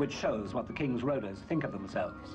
which shows what the king's roaders think of themselves.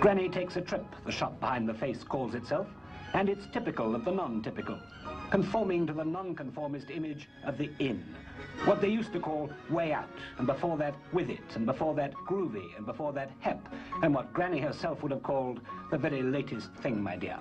Granny takes a trip, the shop behind the face calls itself, and it's typical of the non-typical, conforming to the non-conformist image of the in, what they used to call way out, and before that with it, and before that groovy, and before that hep, and what Granny herself would have called the very latest thing, my dear.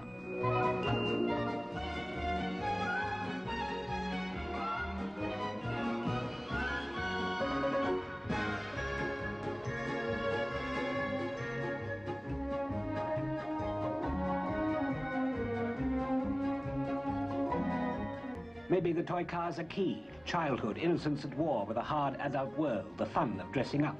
Maybe the toy car's a key. Childhood, innocence at war with a hard adult world, the fun of dressing up.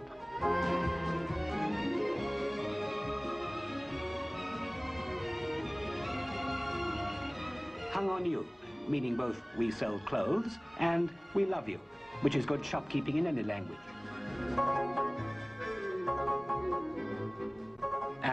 Hung on you, meaning both we sell clothes and we love you, which is good shopkeeping in any language.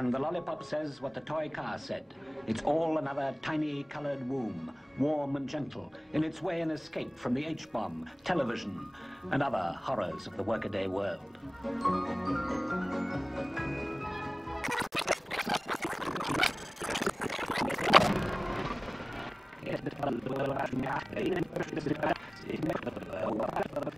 And the lollipop says what the toy car said. It's all another tiny colored womb, warm and gentle, in its way an escape from the H-bomb, television, and other horrors of the workaday world.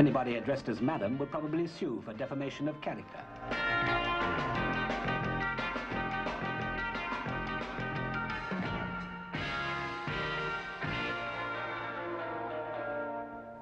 Anybody addressed as madam would probably sue for defamation of character.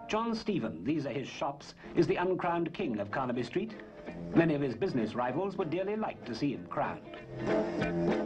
John Stephen, these are his shops, is the uncrowned king of Carnaby Street. Many of his business rivals would dearly like to see him crowned.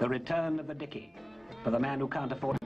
The return of the Dickie, for the man who can't afford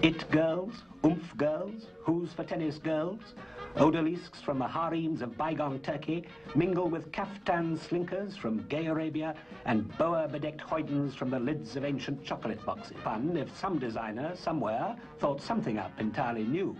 It girls, oomph girls, who's for tennis girls, odalisques from the harems of bygone Turkey mingle with kaftan slinkers from gay Arabia and boa-bedecked hoydens from the lids of ancient chocolate boxes. Fun if some designer somewhere thought something up entirely new.